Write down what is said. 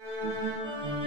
Música